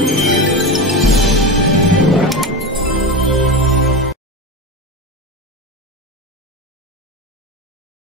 Thank you.